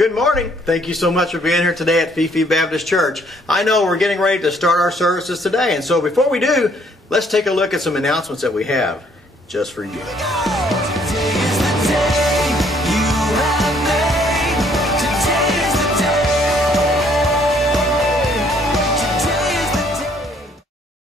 Good morning. Thank you so much for being here today at Fee Fee Baptist Church. I know we're getting ready to start our services today, and so before we do, let's take a look at some announcements that we have just for you.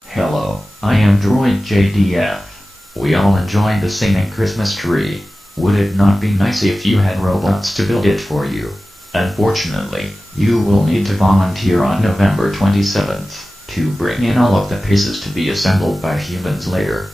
Hello, I am Droid JDF. We all enjoy the singing Christmas tree. Would it not be nice if you had robots to build it for you? Unfortunately, you will need to volunteer on November 27th to bring in all of the pieces to be assembled by humans later.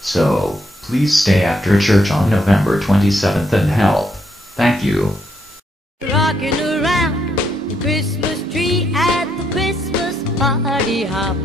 So, please stay after church on November 27th and help. Thank you. Rocking around the Christmas tree at the Christmas party hop.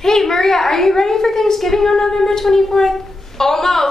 Hey Maria, are you ready for Thanksgiving on November 24th?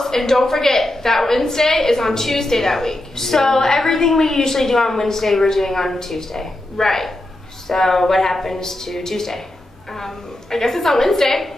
Almost, and don't forget that Wednesday is on Tuesday that week. So everything we usually do on Wednesday, we're doing on Tuesday. Right. So what happens to Tuesday? Um, I guess it's on Wednesday.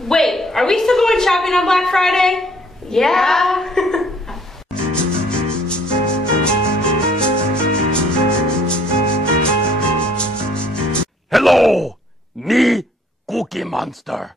Wait, are we still going shopping on Black Friday? Yeah. Hello, me Cookie Monster.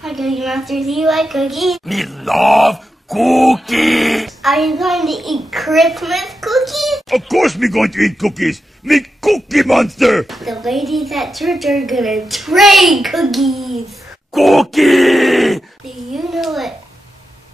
Hi, Cookie Monster. Do you like cookies? Me love cookies. Are you going to eat Christmas cookies? Of course we're going to eat cookies. Me Cookie Monster. The ladies at church are gonna trade cookies. Cookie. Do you know what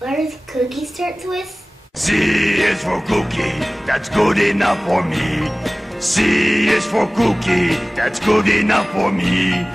letters cookie starts with? C is for cookie. That's good enough for me. C is for cookie. That's good enough for me.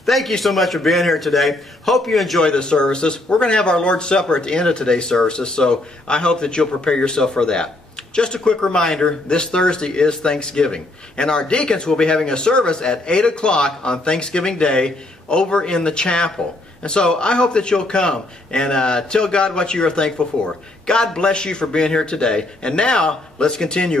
Thank you so much for being here today. Hope you enjoy the services. We're going to have our Lord's Supper at the end of today's services, so I hope that you'll prepare yourself for that. Just a quick reminder, this Thursday is Thanksgiving, and our deacons will be having a service at 8 o'clock on Thanksgiving Day over in the chapel. And so I hope that you'll come and uh, tell God what you are thankful for. God bless you for being here today. And now, let's continue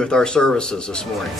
with our services this morning.